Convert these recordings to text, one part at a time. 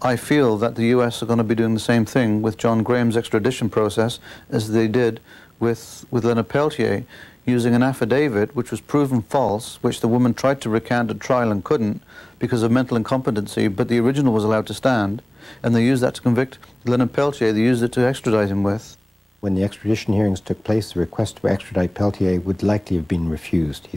I feel that the US are going to be doing the same thing with John Graham's extradition process as they did with, with Leonard Peltier, using an affidavit which was proven false, which the woman tried to recant at trial and couldn't because of mental incompetency, but the original was allowed to stand, and they used that to convict Leonard Peltier. They used it to extradite him with. When the extradition hearings took place, the request to extradite Peltier would likely have been refused, he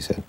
said.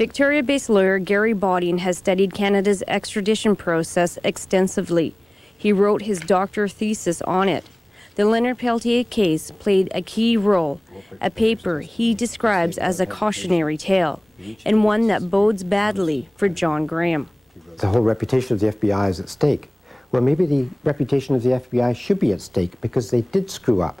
Victoria based lawyer Gary Botting has studied Canada's extradition process extensively. He wrote his doctoral thesis on it. The Leonard Peltier case played a key role, a paper he describes as a cautionary tale, and one that bodes badly for John Graham. The whole reputation of the FBI is at stake. Well, maybe the reputation of the FBI should be at stake because they did screw up.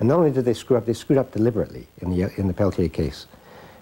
And not only did they screw up, they screwed up deliberately in the, in the Peltier case.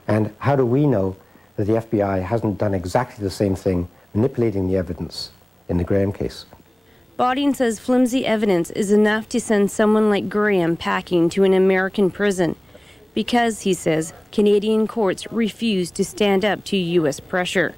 And how do we know that the FBI hasn't done exactly the same thing, manipulating the evidence in the Graham case? Botting says flimsy evidence is enough to send someone like Graham packing to an American prison because, he says, Canadian courts refuse to stand up to U.S. pressure.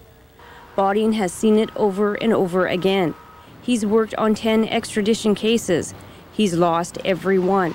Botting has seen it over and over again. He's worked on 10 extradition cases. He's lost every one.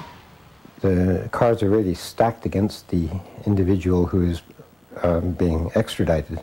The cards are really stacked against the individual who is um, being extradited.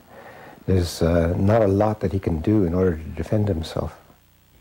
There's uh, not a lot that he can do in order to defend himself.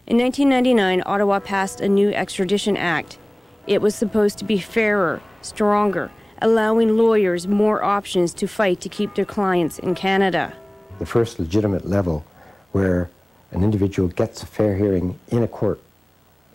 In 1999, Ottawa passed a new extradition act. It was supposed to be fairer, stronger, allowing lawyers more options to fight to keep their clients in Canada. The first legitimate level where an individual gets a fair hearing in a court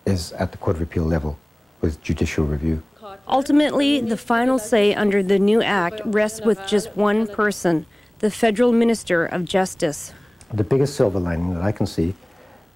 is at the Court of Appeal level with judicial review. Ultimately, the final say under the new act rests with just one person, the federal minister of justice. The biggest silver lining that I can see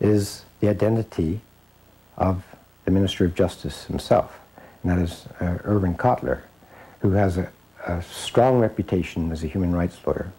is the identity of the Minister of Justice himself, and that is uh, Irwin Cotler, who has a, a strong reputation as a human rights lawyer.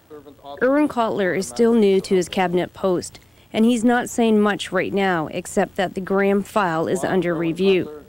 Irwin Cotler is still new to his cabinet post, and he's not saying much right now except that the Graham file is under review.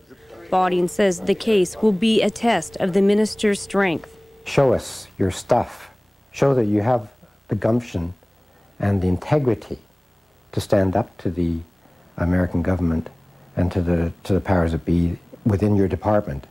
Botting says the case will be a test of the minister's strength. Show us your stuff. Show that you have the gumption and the integrity to stand up to the American government and to the, to the powers that be within your department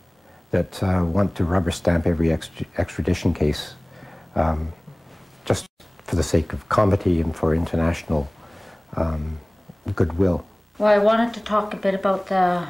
that uh, want to rubber stamp every extradition case um, just for the sake of comity and for international um, goodwill. Well, I wanted to talk a bit about the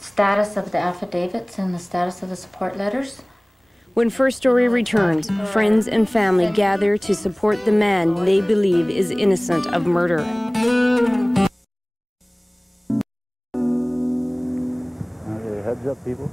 status of the affidavits and the status of the support letters. When First Story returns, friends and family gather to support the man they believe is innocent of murder. Okay, heads up, people.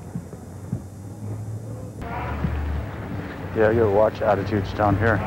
Yeah, you gotta watch attitudes down here.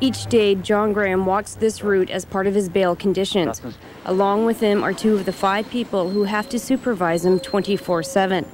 Each day, John Graham walks this route as part of his bail conditions. Along with him are two of the five people who have to supervise him 24 7.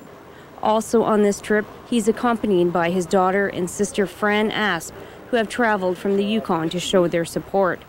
Also on this trip, he's accompanied by his daughter and sister Fran Asp, who have traveled from the Yukon to show their support.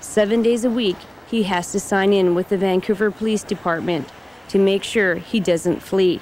Seven days a week, he has to sign in with the Vancouver Police Department to make sure he doesn't flee.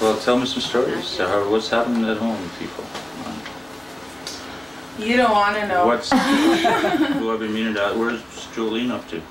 Well, tell me some stories. what's happening at home, people? You don't want to know. What's who I've been meaning to? Where's Jolene up to?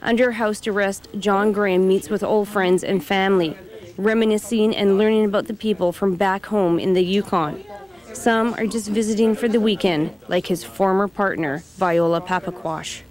Under house arrest, John Graham meets with old friends and family, reminiscing and learning about the people from back home in the Yukon. Some are just visiting for the weekend, like his former partner, Viola Papaquash.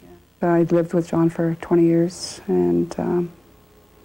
I lived with John for 20 years, and um,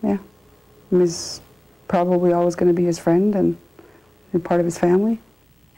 yeah, he was probably always going to be his friend and, and part of his family.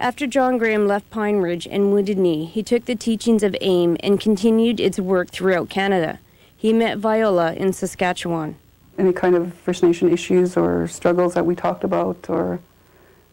After John Graham left Pine Ridge and Wounded Knee, he took the teachings of AIM and continued its work throughout Canada. He met Viola in Saskatchewan. Any kind of First Nation issues or struggles that we talked about or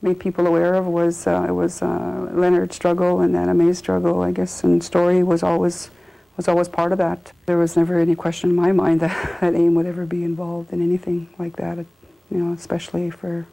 made people aware of was uh, it was uh, Leonard's struggle and Anna Mae's struggle, I guess, and story was always was always part of that. There was never any question in my mind that, that AIM would ever be involved in anything like that, you know, especially for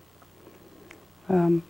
um,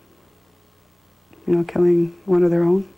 you know, killing one of their own.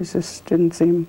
It just didn't seem,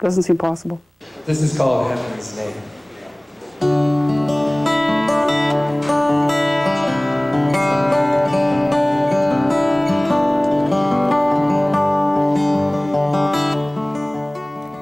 doesn't seem possible. This is called Heaven's Name.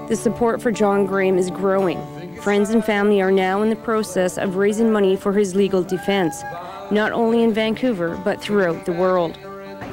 The support for John Graham is growing. Friends and family are now in the process of raising money for his legal defense, not only in Vancouver, but throughout the world.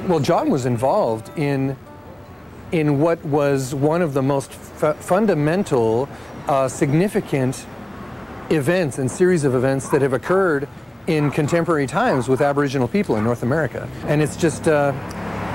Well, John was involved in, in what was one of the most fu- fundamental, uh, significant events and series of events that have occurred in contemporary times with Aboriginal people in North America. And it's just uh,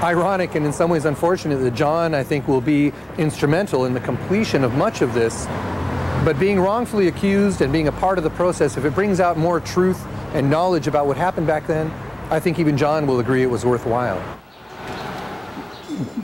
ironic and in some ways unfortunate that John, I think, will be instrumental in the completion of much of this. But being wrongfully accused and being a part of the process, if it brings out more truth and knowledge about what happened back then, I think even John will agree it was worthwhile.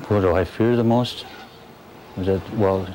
What do I fear the most? Is that, well,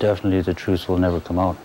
definitely the truth will never come out.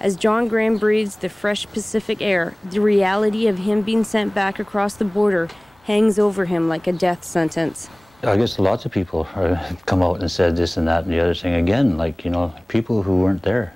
As John Graham breathes the fresh Pacific air, the reality of him being sent back across the border hangs over him like a death sentence. I guess lots of people have come out and said this and that and the other thing again, like, you know, people who weren't there.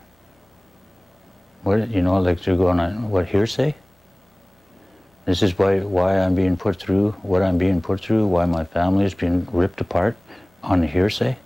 What, you know, like they're going on, what, hearsay? This is why, why I'm being put through what I'm being put through, why my family is being ripped apart on hearsay.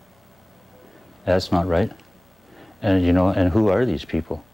That's not right. And, you know, and who are these people?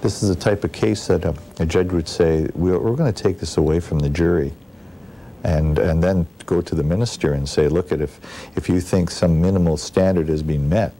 This is the type of case that a, a judge would say, we're, we're going to take this away from the jury and, and then go to the minister and say, look, at if, if you think some minimal standard has been met,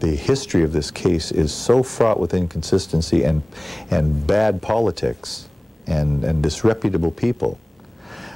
the history of this case is so fraught with inconsistency and, and bad politics and, and disreputable people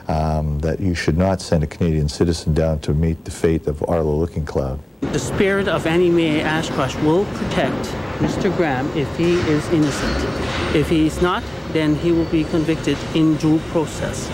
um, that you should not send a Canadian citizen down to meet the fate of Arlo Looking Cloud. The spirit of Annie Mae Aquash will protect Mr. Graham if he is innocent. If he is not, then he will be convicted in due process.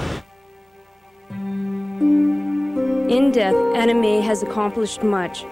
In death, Anna Mae has accomplished much.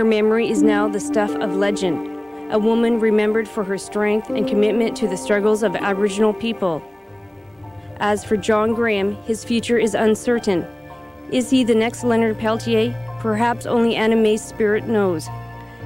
Her memory is now the stuff of legend, a woman remembered for her strength and commitment to the struggles of Aboriginal people. As for John Graham, his future is uncertain. Is he the next Leonard Peltier? Perhaps only Anna Mae's spirit knows.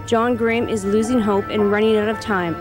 John Graham is losing hope and running out of time,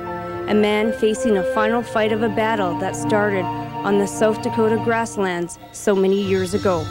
a man facing a final fight of a battle that started on the South Dakota grasslands so many years ago.